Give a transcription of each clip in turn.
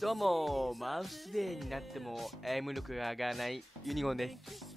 どうもマウス勢になってもエイム力が上がらないユニゴンです。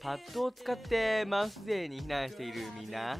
パッドを使ってマウス勢に非難しているみんな。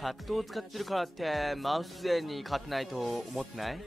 パッドを使ってるからってマウス勢に勝てないと思ってない？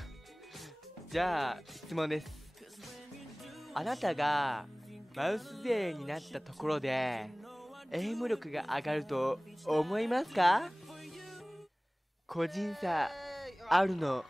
じゃあ質問です。あなたがマウス勢になったところでエイム力が上がると思いますか？個人差あるの。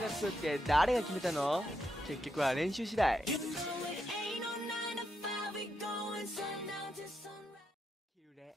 マウスが強いって誰が決めたの？結局は練習次第。キルレ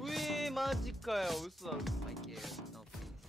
うえー、マジかよ。嘘だろ。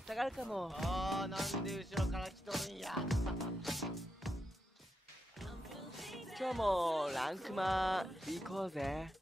下がるかも。あーなんで後ろから来とるんや。今日もランクマン行こうぜ。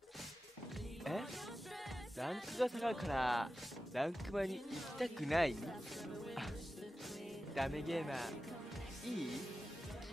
え？ランクが下がるからランクマンに行きたくない？あダメゲーマー。いい？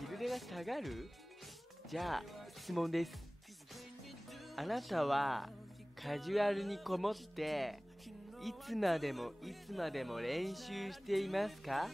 キルレが下がる？じゃあ質問です。あなたはカジュアルにこもっていつまでもいつまでも練習していますか？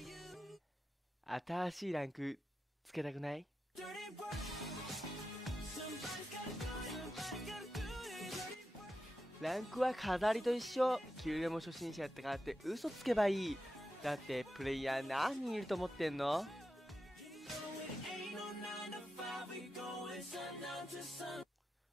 新しいランクつけたくない？ランクは飾りと一緒。キルレも初心者やったからって嘘つけばいい。だってプレイヤー何人いると思ってんの？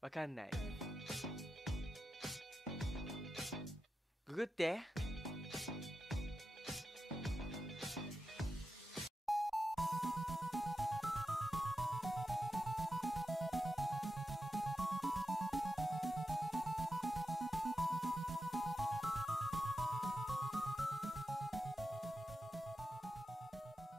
わかんない。ググって。